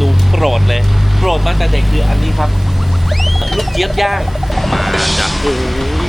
นูโปรดเลยโปรดตั้งแต่เด็กคืออันนี้ครับ ลูกเจี๊ยบย่างมาจากโอ้ย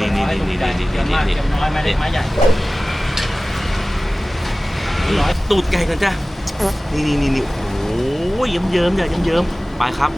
นี่นี่นี่นี่นี่นี่เยอะมากนี่เยอะน้อยไม่ได้ไม้ใหญ่ตูดไก่กันจ้ะนี่นี่นี่นี่โอ้ยเยิ้มเยิ้มๆจ้ะเยิ้มเยิ้มๆไปครับ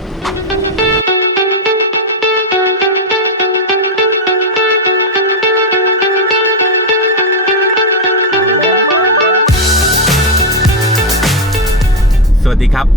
ดีครับ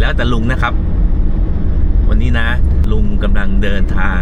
แล้วแต่ลุงนะครับ วันนี้นะ ลุงกำลังเดินทาง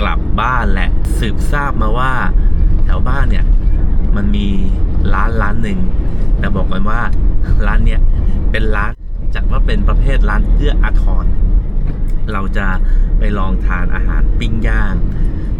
กลับบ้านแหละ สืบทราบมาว่า แถวบ้านเนี่ย มันมีร้านร้านหนึ่งแต่บอกกันว่าร้านเนี่ยเป็นร้านจัดว่าเป็นประเภทร้านเอื้ออาทรเราจะไปลองทานอาหารปิ้งย่าง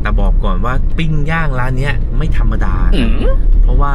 แต่บอกก่อนว่าปิ้งย่างร้านเนี้ยไม่ธรรมดา เพราะว่า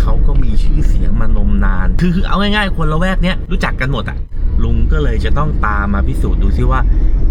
เขาก็มีชื่อเสียงมานมนาน คือเอาง่ายๆ คนละแวกเนี้ยรู้จักกันหมดอะลุงก็เลยจะต้องตามมาพิสูจน์ดูซิว่า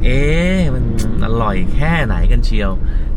เอ๊ะมันอร่อยแค่ไหนกันเชียว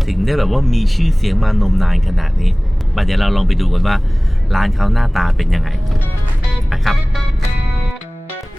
ถึงได้แบบว่ามีชื่อเสียงมานมนานขนาดนี้บัดเดี๋ยวเราลองไปดูกันว่า ร้านเขาหน้าตาเป็นยังไงนะครับ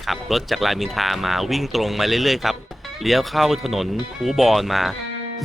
ขับรถจากรามอินทรามาวิ่งตรงมาเรื่อยๆครับเลี้ยวเข้าถนนคูบอลมา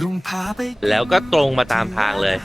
ลุงพาไปแล้วก็ตรงมาตามทางเลย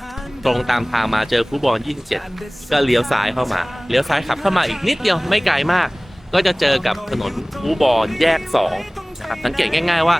ตรงตามทางมาเจอคูบอล27 ก็เลี้ยวซ้ายเข้ามา เลี้ยวซ้ายขับเข้ามาอีกนิดเดียวไม่ไกลมาก ก็จะเจอกับถนนคูบอลแยก2นะครับสังเกตง่าย ๆว่า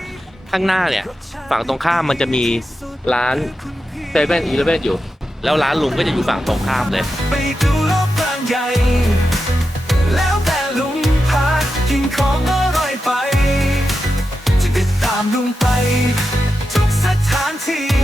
ข้างหน้าเนี่ยฝั่งตรงข้ามมันจะมีร้านเซเว่นอีเลฟเว่นอยู่ แล้วร้านลุงก็จะอยู่ฝั่งตรงข้ามเลยไปดูโลกกลางใหญ่แล้วแต่ลุงพากินของอร่อยไปจะติดตามลุงไป ทุกสถานที่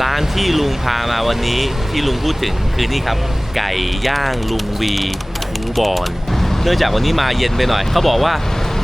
ร้านที่ลุงพามาวันนี้ที่ลุงพูดถึงคือนี่ครับ ไก่ย่างลุงวีคูบอลเนื่องจากวันนี้มาเย็นไปหน่อย เขาบอกว่า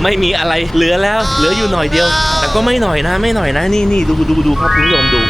ไม่มีอะไรเหลือแล้ว เหลืออยู่หน่อยเดียว แต่ก็ไม่หน่อยนะ ไม่หน่อยนะนี่นี่ดูดูดูครับคุณผู้ชมดู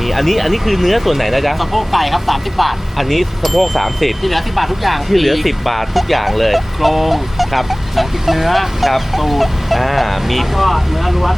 นี่อันนี้อันนี้คือเนื้อส่วนไหนนะจ๊ะสะโพกไก่ครับ 30 บาท อันนี้สะโพก30 ที่เหลือ 10 บาททุกอย่างที่เหลือปีก10 บาททุกอย่างเลยโครงครับหนังติดเนื้อครับตูดอ่ามีแล้วก็เนื้อล้วน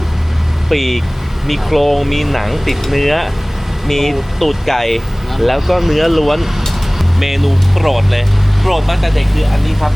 ปีกมีโครงมีหนังติดเนื้อ มีตูดไก่ แล้วก็เนื้อล้วนเมนูโปรดเลย โปรดตั้งแต่เด็กคืออันนี้ครับ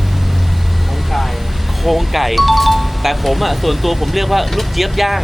ของไก่โครงไก่ แต่ผมอะส่วนตัวผมเรียกว่าลูกเจี๊ยบย่าง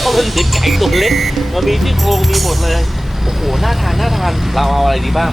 เพราะมันเป็นไก่ตัวเล็กมันมีที่โครงมีหมดเลยโอ้โหน่าทานน่าทานเราเอาอะไรดีบ้าง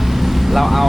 เราเอา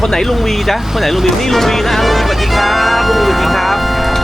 คนไหนลุงวีจ๊ะคนไหนลุงวีนี่ลุงวีนะลุงวีสวัสดีครับลุงวีสวัสดีครับ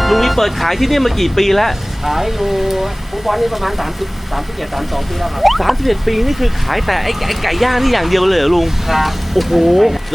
ลุงวีเปิดขายที่นี่มากี่ปีแล้วขายอยู่ฟุตบอลนี่ประมาณ 30 31 32ปีแล้วครับ31ปีนี่คือขายแต่ไอ้ไอ้ไก่ย่างนี่อย่างเดียวเลยเหรอลุง ครับโอ้โห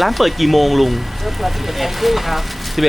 ร้านเปิดกี่โมงลุงเริ่มเปิด11โมงครึ่งครับ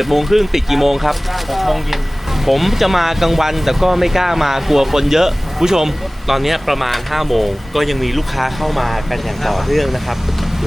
11โมงครึ่งปิดกี่โมงครับ6โมงเย็นผมจะมากลางวันแต่ก็ไม่กล้ามากลัวคนเยอะ ผู้ชม ตอนนี้ประมาณ5โมงก็ยังมีลูกค้าเข้ามากันอย่างต่อเนื่องนะครับ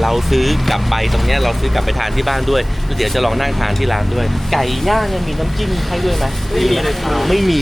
เราซื้อกลับไปตรงเนี้ยเราซื้อกลับไปทานที่บ้านด้วยแล้วเดี๋ยวจะลองนั่งทานที่ร้านด้วย ไก่ย่างยังมีน้ำจิ้มให้ด้วยไหมไม่มีเลยครับ ไม่มี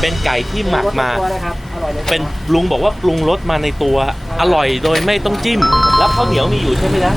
เป็นไก่ที่หมักมา ตัวนะครับ อร่อยเลยเป็นลุงบอกว่าปรุงรสมาในตัวอร่อยโดยไม่ต้องจิ้ม แล้วข้าวเหนียวมีอยู่ใช่ไหมนะ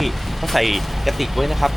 นี่เขาใส่กระติกไว้นะครับ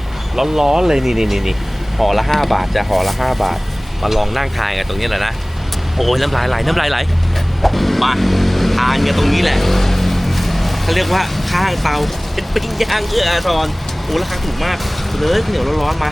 ร้อนๆเลยนี่นี่นี่นี่ห่อละ 5 บาทจะห่อละ 5 บาท มาลองนั่งทานกันตรงนี้แหละนะโอ้ยน้ำลายไหลน้ำลายไหลมาทานกันตรงนี้แหละ เขาเรียกว่าข้างเตาเป็นปิ้งย่างเอื้ออาทรโอ้ราคาถูกมากเลยข้าวเหนียวร้อนๆมา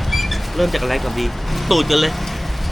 เริ่มจากอะไรก่อนดี ตูดกันเลย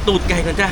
ตูดไก่กันจ้ะ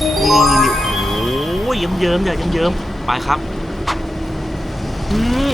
นี่นี่นี่โอ้ยเยิ้มเยิ้มๆจ้ะเยิ้มเยิ้มๆไปครับอืม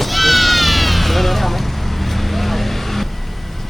เนื้อเนื้อเอาไหม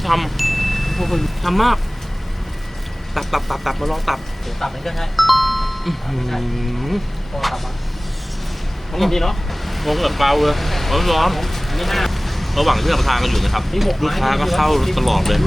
ทำโอ้โหทำมาก ตับตับตับตับมาลองตับเดี๋ยวตับมันก็ใช่อื้อหือพอตับมา ของผมดีเนาะงงกับเปล่าเลยร้อนร้อนอันนี้ห้าๆระหว่างที่รับประทานกันอยู่นะครับนี่หกลูกค้าก็เข้าตลอดเลย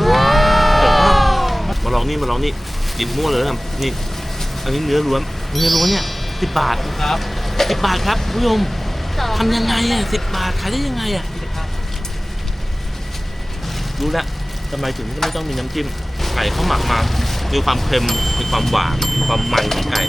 มาลองนี่มาลองนี่ดิบมั่วเลยนะนี่ อันนี้เนื้อล้วนเนื้อล้วนเนี่ยสิบบาทครับสิบบาทครับผู้ชมทำยังไงอะสิบบาทขายได้ยังไงอะรู้แล้วทำไมถึงไม่ต้องมีน้ำจิ้มไก่เขาหมักมา มีความเค็มมีความหวานมีความมันของไก่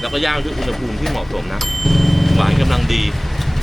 แล้วก็ย่างด้วยอุณหภูมิที่เหมาะสมนะ หวานกำลังดี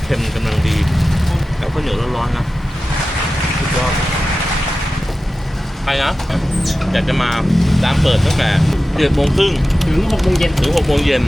เค็มกำลังดีกับข้าวเหนียวร้อนๆนะสุดยอดไปนะอยากจะมาร้านเปิดตั้งแต่เจ็ดโมงครึ่งถึงหกโมงเย็นถึงหกโมงเย็น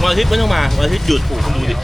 วันอาทิตย์ไม่ต้องมาวันอาทิตย์หยุดปลูกคุณดูดิ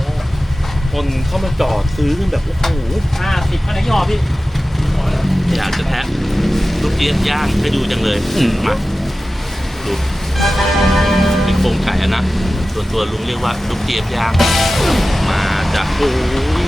คนเข้ามาจอดซื้อกันแบบโอ้โหห้าสิบพันยี่ห้อพี่อยากจะแทะลูกเจี๊ยบย่างให้ดูจังเลยมา ดูเป็นโครงไก่อะนะส่วนตัวลุงเรียกว่าลูกเจี๊ยบย่างมาจากโอ้ย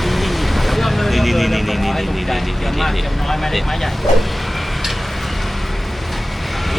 นี่นี่นี่นี่นี่นี่นี่นี่นี่นี่เยอะมากเยอะน้อยไม่ได้ไม้ใหญ่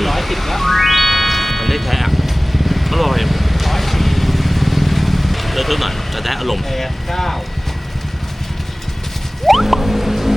ร้อยสิบแล้วมันได้แท้อะอร่อยร้อยสี่เลิศเท่าหน่อยแต่ได้อารมณ์แปดเก้า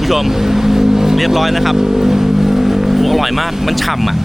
ผู้ชมเรียบร้อยนะครับโอ้อร่อยมากมันฉ่ำอะ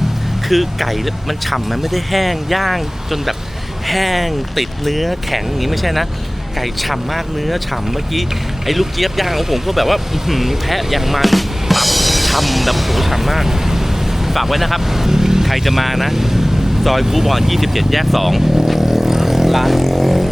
คือไก่มันฉ่ำมันไม่ได้แห้งย่างจนแบบแห้งติดเนื้อแข็งอย่างนี้ไม่ใช่นะ ไก่ฉ่ำมากเนื้อฉ่ำเมื่อกี้ไอ้ลูกเจี๊ยบย่างของผมก็แบบว่าหืแพะอย่างมันปับฉ่ำแบบโหฉ่ำมาก ฝากไว้นะครับ ใครจะมานะ ซอยคูบอล27 แยก 2 ร้าน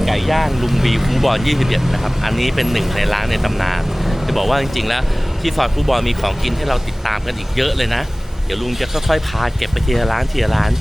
ไก่ย่างลุงบีคูบอล21 นะครับ อันนี้เป็นหนึ่งในร้านในตำนาน จะบอกว่าจริงๆแล้วที่ซอยคูบอลมีของกินให้เราติดตามกันอีกเยอะเลยนะ ดี๋ยวลุงจะค่อยๆพาเก็บไปทีละร้านทีละร้าน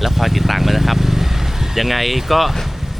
แล้วคอยติดตามกันนะครับ ยังไงก็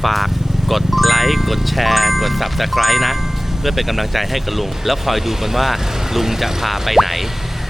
ฝากกดไลค์กดแชร์ กด subscribe นะ เพื่อเป็นกำลังใจให้กับลุง แล้วคอยดูกันว่าลุงจะพาไปไหน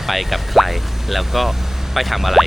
ไปกับใคร แล้วก็ไปทำอะไร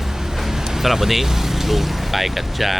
สำหรับวันนี้ลุงไปกันจ้า